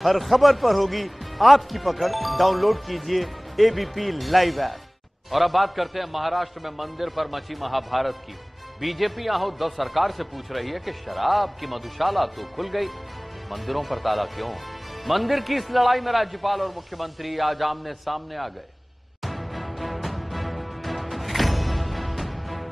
हर खबर पर होगी आपकी पकड़। डाउनलोड कीजिए एबीपी लाइव ऐप और अब बात करते हैं महाराष्ट्र में मंदिर पर मची महाभारत की। बीजेपी यहाँ उद्धव सरकार से पूछ रही है कि शराब की मधुशाला तो खुल गई मंदिरों पर ताला क्यों? मंदिर की इस लड़ाई में राज्यपाल और मुख्यमंत्री आज आमने सामने आ गए।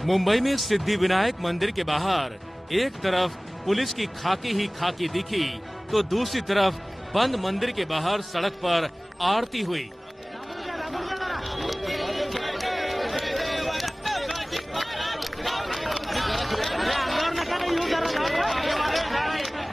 मुंबई में सिद्धि विनायक मंदिर के बाहर एक तरफ़ पुलिस की खाकी ही खाकी दिखी तो दूसरी तरफ़ बंद मंदिर के बाहर सड़क पर आरती हुई।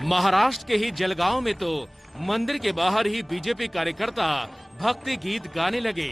महाराष्ट्र के ही जलगांव में तो मंदिर के बाहर ही बीजेपी कार्यकर्ता भक्ति गीत गाने लगे।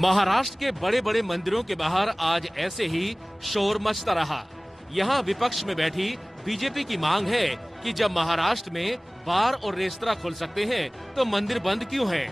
महाराष्ट्र के बड़े बड़े मंदिरों के बाहर आज ऐसे ही शोर मचता रहा। यहाँ विपक्ष में बैठी बीजेपी की मांग है कि जब महाराष्ट्र में बार और रेस्तरा खोल सकते हैं तो मंदिर बंद क्यों है?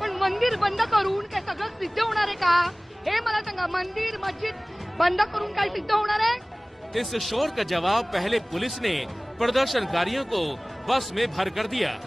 पण मंदिर बंद करून काय सगळं सिद्ध होणार आहे का? हे मला सांगा मंदिर मस्जिद बंद करून काय सिद्ध होणार आहे? इस शोर का जवाब पहले पुलिस ने प्रदर्शनकारियों को बस में भर कर दिया।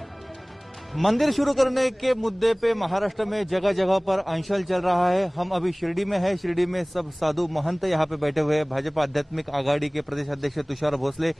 मंदिर शुरू करने के मुद्दे पे महाराष्ट्र में जगह जगह पर अंशल चल रहा है। हम अभी शिरडी में है। शिरडी में सब साधु महंत यहाँ पे बैठे हुए हैं। भाजपा आध्यात्मिक आघाड़ी के प्रदेश अध्यक्ष तुषार भोसले।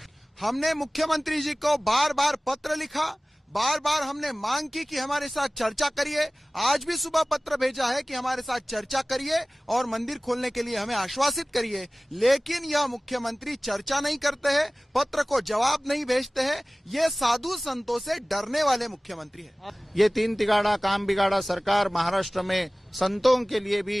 हमने मुख्यमंत्री जी को बार बार पत्र लिखा। बार बार हमने मांग की कि हमारे साथ चर्चा करिए। आज भी सुबह पत्र भेजा है कि हमारे साथ चर्चा करिए और मंदिर खोलने के लिए हमें आश्वासित करिए। लेकिन यह मुख्यमंत्री चर्चा नहीं करते हैं पत्र को जवाब नहीं भेजते हैं। ये साधु संतों से डरने वाले मुख्यमंत्री है। ये तीन तिगाड़ा काम बिगाड़ा सरकार महाराष्ट्र में संतों के लिए भी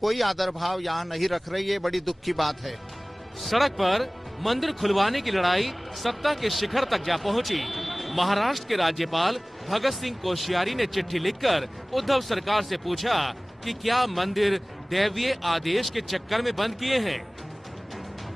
कोई आदर भाव यहाँ नहीं रख रही है बड़ी दुख की बात है। सड़क पर मंदिर खुलवाने की लड़ाई सत्ता के शिखर तक जा पहुँची। महाराष्ट्र के राज्यपाल भगत सिंह कोश्यारी ने चिट्ठी लिखकर उद्धव सरकार से पूछा कि क्या मंदिर दैवीय आदेश के चक्कर में बंद किए हैं?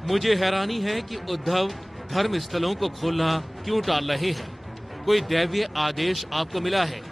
मुझे हैरानी है कि उद्धव धर्म स्थलों को खोलना क्यों टाल रहे हैं? कोई दैवीय आदेश आपको मिला है?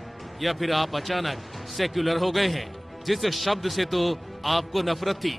या फिर आप अचानक सेक्युलर हो गए हैं? जिस शब्द से तो आपको नफरत थी।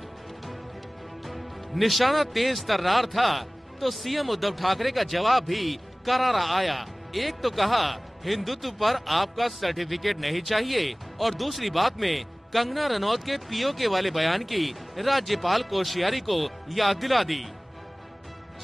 निशाना तेज तर्रार था तो सीएम उद्धव ठाकरे का जवाब भी करारा आया। एक तो कहा, हिंदुत्व पर आपका सर्टिफिकेट नहीं चाहिए, और दूसरी बात में, कंगना रनौत के पीओके वाले बयान की राज्यपाल कोश्यारी को याद दिला दी।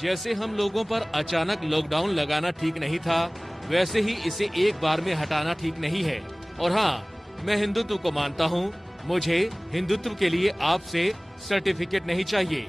जैसे हम लोगों पर अचानक लॉकडाउन लगाना ठीक नहीं था, वैसे ही इसे एक बार में हटाना ठीक नहीं है। और हाँ मैं हिंदुत्व को मानता हूँ, मुझे हिंदुत्व के लिए आपसे सर्टिफिकेट नहीं चाहिए।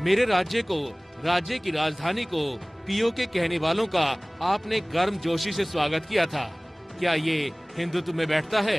मेरे राज्य को, राज्य की राजधानी को पीओ के कहने वालों का आपने गर्म जोशी से स्वागत किया था। क्या ये हिंदुत्व में बैठता है?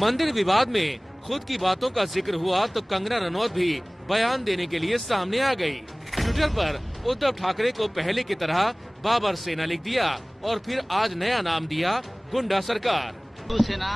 मंदिर विवाद में खुद की बातों का ज़िक्र हुआ तो कंगना रनौत भी बयान देने के लिए सामने आ गई। ट्विटर पर उद्धव ठाकरे को पहले की तरह बाबर सेना लिख दिया और फिर आज नया नाम दिया गुंडा सरकार। सेना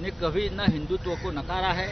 ने कभी न हिंदुत्व को नकारा है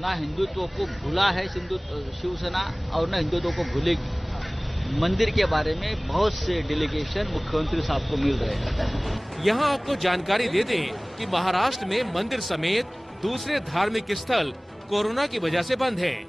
ना हिंदुत्व को भूला है शिवसेना और न हिंदुत्व को भूलेगी। मंदिर के बारे में बहुत से डेलीगेशन मुख्यमंत्री साहब को मिल रहे हैं। यहाँ आपको जानकारी दे दें कि महाराष्ट्र में मंदिर समेत दूसरे धार्मिक स्थल कोरोना की वजह से बंद हैं।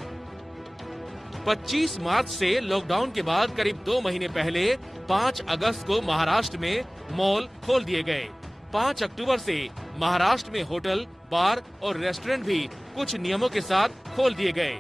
25 मार्च से लॉकडाउन के बाद करीब दो महीने पहले 5 अगस्त को महाराष्ट्र में मॉल खोल दिए गए। 5 अक्टूबर से महाराष्ट्र में होटल, बार और रेस्टोरेंट भी कुछ नियमों के साथ खोल दिए गए।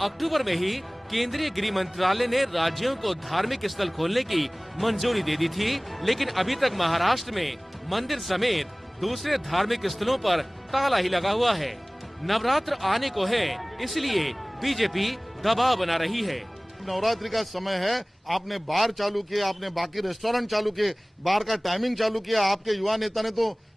अक्टूबर में ही केंद्रीय गृह मंत्रालय ने राज्यों को धार्मिक स्थल खोलने की मंजूरी दे दी थी, लेकिन अभी तक महाराष्ट्र में मंदिर समेत दूसरे धार्मिक स्थलों पर ताला ही लगा हुआ है। नवरात्र आने को है, इसलिए बीजेपी दबाव बना रही है। नवरात्रि का समय है, आपने बार चालू किए, आपने बाकी रेस्टोरेंट चालू किए, बार का टाइमिंग चालू किया, आपके युवा नेता ने तो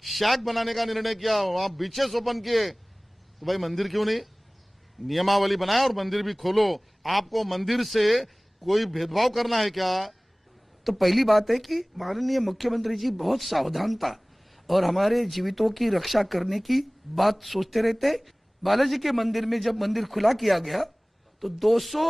शैक बनाने का निर्णय किया, वहाँ बीचेस ओपन किए। तो भाई मंदिर क्यों नहीं? नियमावली बनाए और मंदिर भी खोलो। आपको मंदिर से कोई भेदभाव करना है क्या? तो पहली बात है कि माननीय मुख्यमंत्री जी, बहुत सावधान था और हमारे जीवितों की रक्षा करने की बात सोचते रहते बालाजी के मंदिर में जब मंदिर खुला किया गया तो 200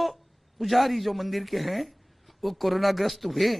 पुजारी जो मंदिर के हैं, वो कोरोना ग्रस्त हुए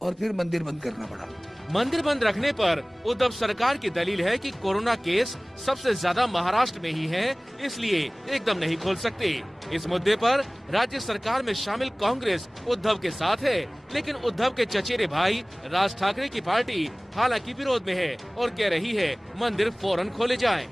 और फिर मंदिर बंद करना पड़ा मंदिर बंद रखने पर उद्धव सरकार की दलील है कि कोरोना केस सबसे ज़्यादा महाराष्ट्र में ही है, इसलिए एकदम नहीं खोल सकते इस मुद्दे पर राज्य सरकार में शामिल कांग्रेस उद्धव के साथ है, लेकिन उद्धव के चचेरे भाई राज ठाकरे की पार्टी हालाँकि विरोध में है और कह रही है, मंदिर फ़ौरन खोले जाएँ।